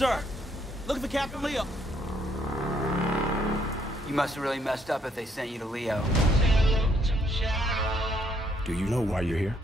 Sir, looking for Captain Leo. You must have really messed up if they sent you to Leo. Do you know why you're here?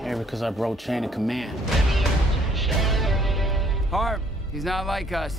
Here because I broke chain of command. Harp, he's not like us.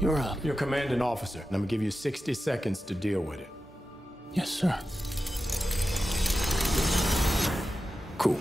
You're up. You're commanding officer, and I'm gonna give you 60 seconds to deal with it. Yes, sir. Cool.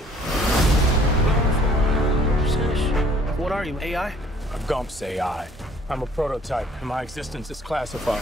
Are you, AI? A Gumps AI. I'm a prototype, and my existence is classified.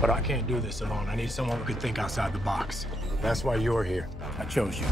But I can't do this alone. I need someone who could think outside the box. That's why you're here. I chose you.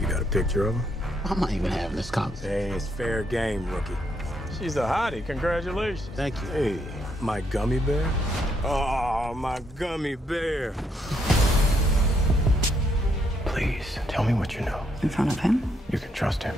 You got a picture of her? I'm not even having this conversation. Hey, it's fair game, rookie. She's a hottie. Congratulations. Thank you. Hey, my gummy bear? Oh, my gummy bear. Please, tell me what you know. In front of him? You can trust him.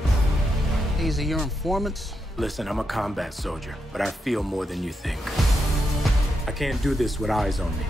These are your informants? Listen, I'm a combat soldier, but I feel more than you think. I can't do this with eyes on me.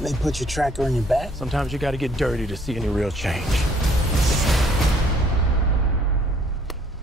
They put your tracker on your back? Sometimes you gotta get dirty to see any real change.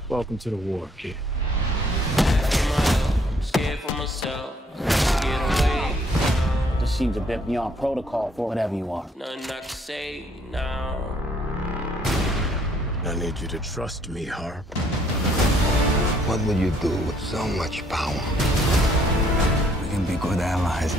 Welcome to the war, kid. Scared for myself. Get away. This seems a bit beyond protocol for whatever you are. Nothing I can say now. I need you to trust me, Harp. What would you do with so much power? We can be good allies.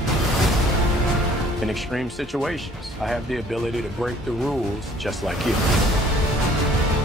In extreme situations, I have the ability to break the rules just like you.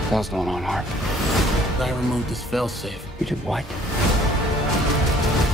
What's going on, Harp? I removed this failsafe. You did what?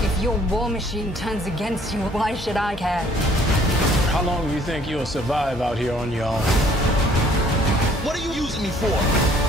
If your war machine turns against you, why should I care? How long do you think you'll survive out here on your own? What are you using me for?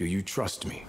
Do you trust me?